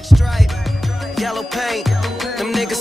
Black stripe, yellow paint. Them niggas